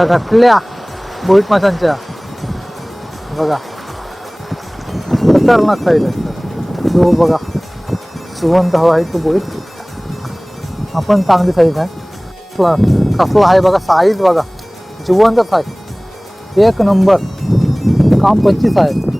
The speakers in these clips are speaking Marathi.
त्या घातल्या बोईट माशांच्या. बघा. खतरनाक साईज आहे. तो बघा. सुवंत हवा आहे तो बोईट आपण चांगली साईज आहे. कसला आहे बघा साईज बघा. जिवंतच आहे. एक नंबर काम पंचवीस आहे.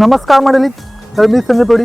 नमस्कार मंडळी. तर मी संजय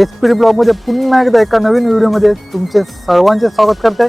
एस पी डी ब्लॉगमध्ये पुन्हा एकदा एका नवीन व्हिडिओमध्ये तुमचे सर्वांचे स्वागत करते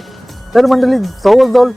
तर मंडळी जवळजवळ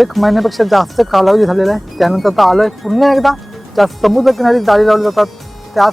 एक महिन्यापेक्षा जास्त कालावधी झालेला आहे. त्यानंतर आता आलं आहे पुन्हा एकदा. ज्या समुद्रकिनारी जाळी लावली जातात त्यात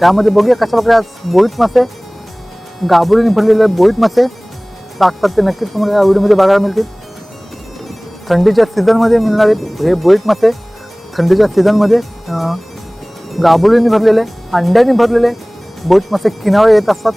त्यामध्ये बघूया कशा प्रकारे आज बोईत मासे गाबुरीने भरलेले बोईत मासे. लागतात ते नक्कीच तुम्हाला या व्हिडिओमध्ये बघायला मिळतील. थंडीच्या सीझनमध्ये मिळणारे हे बोईट मासे. थंडीच्या सीझनमध्ये अं, भरलेले अंड्याने भरलेले. बोट मासे किनारे येत असतात.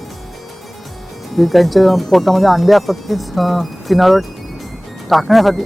की त्यांच्या पोटामध्ये अंडे असतात तीच किनाऱ्यावर टाकण्यासाठी.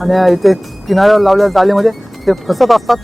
आणि इथे किनाऱ्यावर लावलेल्या जाळीमध्ये ते फसत असतात.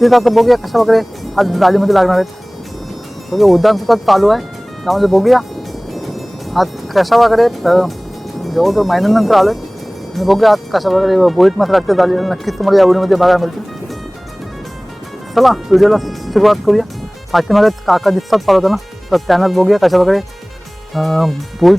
तेच आता बघूया कशा वगैरे आज जाळीमध्ये लागणार आहेत. बघूया उद्यान सुद्धा चालू आहे. त्यामध्ये बघूया. आज कशा वगैरे जवळजवळ महिन्यानंतर आलो आहे आणि बघूया आज कशा वगैरे बोईट मासे लागते जाळी नक्कीच तुम्हाला या व्हिडिओमध्ये बघायला मिळतील. चला व्हिडिओला सुरुवात करूया. पाठीमागेच काका दिसतात पाहतो ना तर त्यांनाच बघूया कशा प्रकारे अं,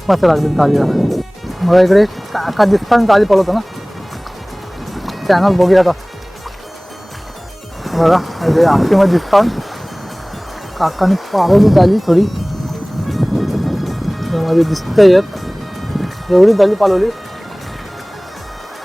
मासे लागले तालीला मला इकडे काका दिसतात ताली पळवतो ना त्यांनाच बघूया आता. बघा इकडे आखीमध्ये दिसतात. काकाने पाळवली झाली थोडी. मध्ये दिसतंय एक. एवढी झाली पालवली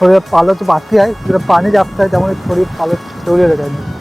थोडं पालच बाकी आहे तिकडे पाणी जास्त आहे त्यामुळे थोडी पालं ठेवली आहे त्यांनी.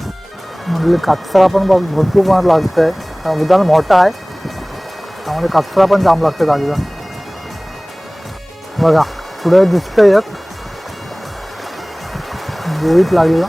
म्हणजे काचरा पण बघ भरपूर मार लागतं आहे उदाहरण मोठा आहे. त्यामुळे काचरा पण जाम लागतं गाडीला बघा पुढे दिसतंय एक. गोळीत लागलेला.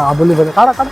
आबोली बघा काढा काढा.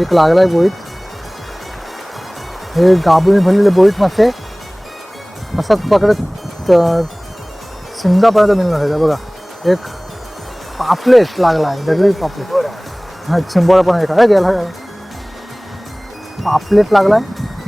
एक लागलाय बोईत. हे गाबुनी भरलेले बोईत मासे. असाच पकडत अं, मिळणार आहे बघा. एक पापलेट लागला आहे दगडी पापलेट. हा चिंबोळा पण एक आहे. गेला. पापलेट लागलाय.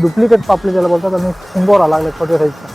डुप्लिकेट पापलेट त्याला बोलतात आणि चिंबोरा लागलाय छोट्या साईजचा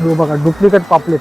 हो बघा डुप्लिकेट पापलेट.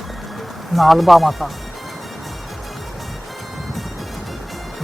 नालबा मासा.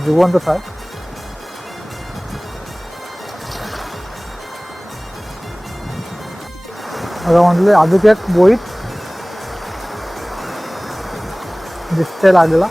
जिवंतच आहे. बघा म्हटले अजून एक बोईत दिसते लागला.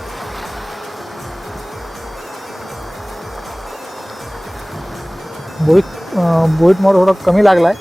बोईत बोईट बोईत मोड थोडा कमी लागलाय.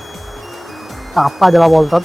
तापा ज्याला बोलतात.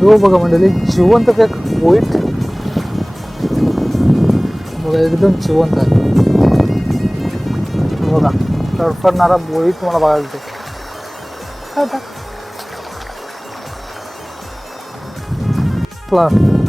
हो बघा मंडळी जिवंत एक बोईट बघा एकदम जिवंत आहे. बघा तडफडणारा बोईट तुम्हाला बघायला काय होता?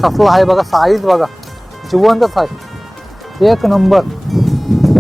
कसला आहे बघा साईज बघा. जिवंतच आहे. एक नंबर.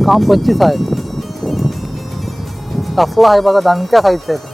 काम पंचवीस आहे. कसला आहे बघा दणक्या साईजचा आहे तो.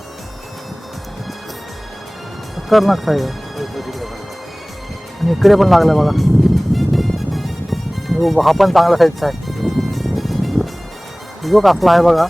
खतरनाक साईज आहे. आणि इकडे पण लागलाय बघा. हो, हा पण चांगला साईजचा आहे. जो कसला आहे बघा.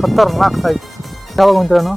खतरनाक साईज त्या बघा मित्रांनो.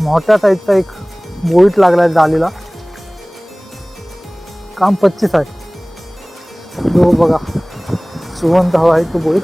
मोठ्या साईजचा एक बोईट लागलाय जालीला. काम पच्चीस आहे. जो बघा जिवंत हवा आहे तो बोईट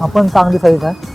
आपण चांगली साईज आहे.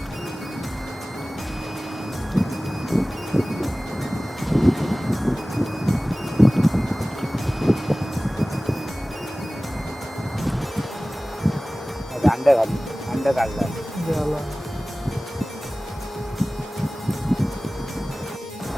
अंडे घालून अंड काढला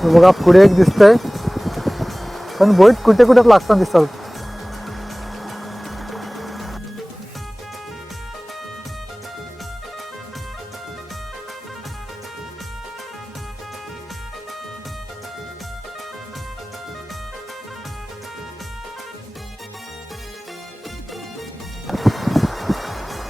बघा पुढे एक दिसतंय. पण बोईट कुठे कुठे लागताना दिसतात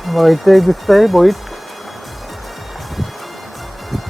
बघा इथे एक दिसतंय बोईट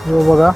हो बघा.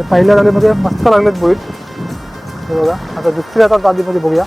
पहिल्या गाडीमध्ये मस्त लागलेत बोईट हे बघा आता दुसऱ्या आता जागेमध्ये बघूया.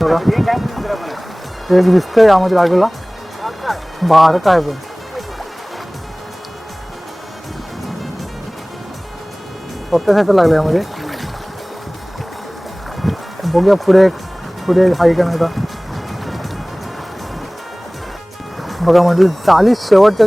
बघा. एक दिसतंय यामध्ये लागलेला. बार काय पण. फक्त लागलं यामध्ये. बघूया पुढे पुढे हाय का नाही बघा म्हणजे चाळी शेवटच्या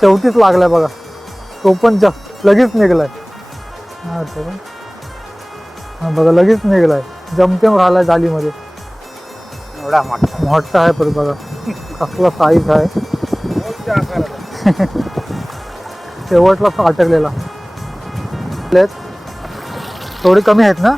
शेवटीच लागलाय बघा. तो पण जा लगेच निघलाय. हा. हा बघा लगेच निघलाय. जमतेम राहिलाय जालीमध्ये. एवढा मोठा. मोठा आहे पण बघा. कसला साईज आहे. शेवटला अटकलेला. थोडी कमी आहेत ना?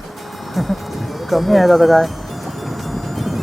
कमी आहेत आता काय?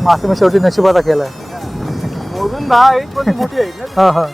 मासे मी शेवटी नशिबाचा केलाय. मोजून दहा आहेत पण ती मोठी आहेत ना हा हा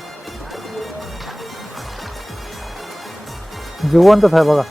जिवंतच आहे बघा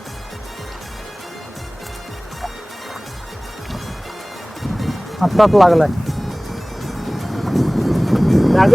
आत्ताच लागलाय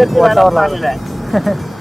ते वाटावर व्हायला लागलं. आलेलं आहे.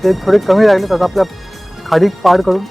इथे थोडी कमी लागली तर आपल्या खाडी पार करून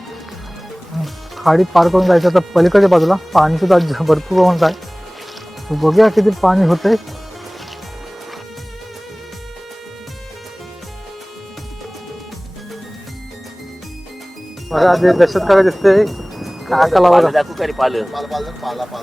खाडी पार करून जायचं तर पलीकडच्या बाजूला पाणी सुद्धा भरपूर प्रमाणात आहे बघूया किती पाणी होतंय. बघा जे दशत काका दिसते काकाला बघा. पालं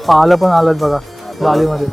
पालं? पण आलं बघा जाळीमध्ये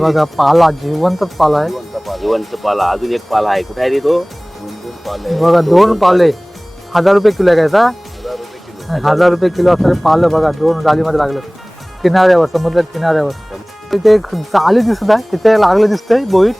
बघा पाला जिवंतच पाला आहे. जिवंत पाला अजून एक पाला आहे. कुठे आहे बघा दोन पाले. हजार रुपये किलो आहे का याचा? हजार रुपये किलो असणारे पालं बघा दोन जालीमध्ये लागलं. किनाऱ्यावर समुद्र किनाऱ्यावर. तिथे एक जाली दिसत आहे तिथे लागलं दिसतंय बोईट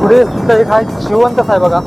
पुढे सुद्धा एक आहे शिवंत आहे बघा.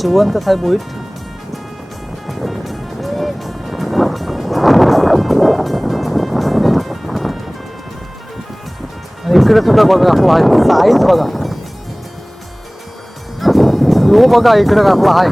शिवंत आहे बोईट इकडे सुद्धा बघा आपला आहे. साईज बघा. यो बघा इकडे आपला आहे.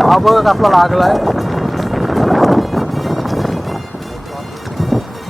हा बघा आपला लागलाय.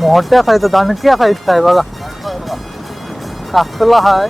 मोठ्या साईज दणक्या साईजचा आहे बघा. कास्तला हाय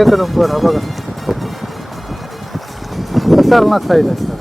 एक नंबर हा बघा. खतरनाक साईज आहे.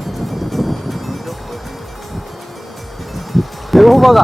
येऊ बघा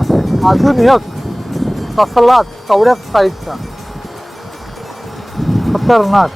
अजून एक तसला चवड्याच साईजचा खतरनाक.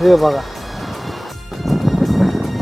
हे बघा.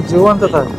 जिवंतच आहे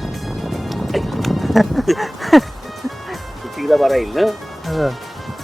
सुट्टीला बरा येईल ना? हं.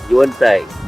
जिवंत आहे.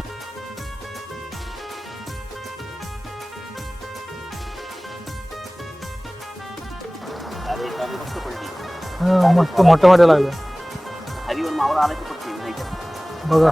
मस्त पडली. हं, मस्त मोठ्या मोठ्या लागल्या. खालीवर मावळा आला की पडते नाही का? बघा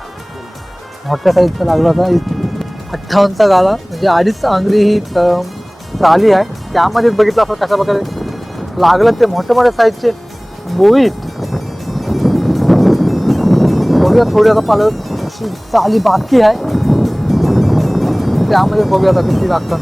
मोठ्या साईजचा लागला होता. अठ्ठावन्नचा गाला म्हणजे अडीच आंगरी ही त- चाली आहे. त्यामध्ये बघितलं आपण कशा प्रकारे लागलं ते मोठ्या मोठ्या साईजचे बोईट बघूया थोडी आता पालं चाली बाकी आहे. त्यामध्ये बघूया आता किती लागतात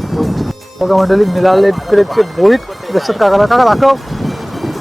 बघा मंडळी मिळाले इकडेचे बोईट जसं काकाला काका दाखव.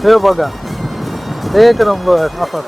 हे बघा. एक नंबर. आपण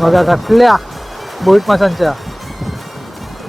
बघा घातल्या बोईट माशांच्या.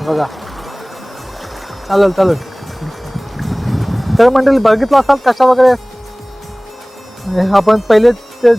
बघा. चालेल चालेल. तर मंडळी बघितलं असाल कशा वगैरे? आपण पहिले ते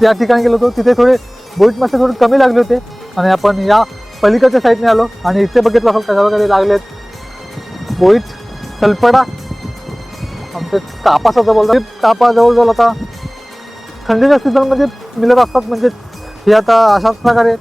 त्या ठिकाणी गेलो होतो. तिथे थोडे बोईट मासे थोडे कमी लागले होते. आणि आपण या पलीकडच्या साईडने आलो. आणि इथे बघितलं असाल कशा वगैरे लागलेत. बोईट सलपडा आमचे जवळ बोलतो तापा जवळजवळ आता थंडीच्या सीझनमध्ये म्हणजे मिळत असतात. म्हणजे हे आता अशाच प्रकारे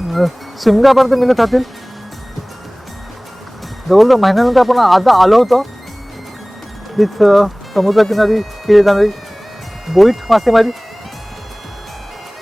अं, शिमग्यापर्यंत मिळत राहतील. जवळजवळ महिन्यानंतर आपण आज आलो होतो. तीच समुद्रकिनारी केली जाणारी बोईट मासेमारी.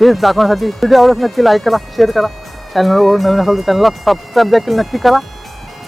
तेच दाखवण्यासाठी. व्हिडिओ आवडत नक्की लाईक करा शेअर करा. चॅनलवर नवीन असेल तर चॅनलला सबस्क्राईब देखील नक्की करा.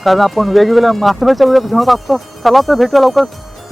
कारण आपण वेगवेगळ्या मासेमारीच्या वेळेस घेऊन असतो. चला तर भेटूया लवकर.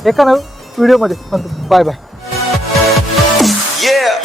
एका नवीन व्हिडिओमध्ये. Bye bye Yeah.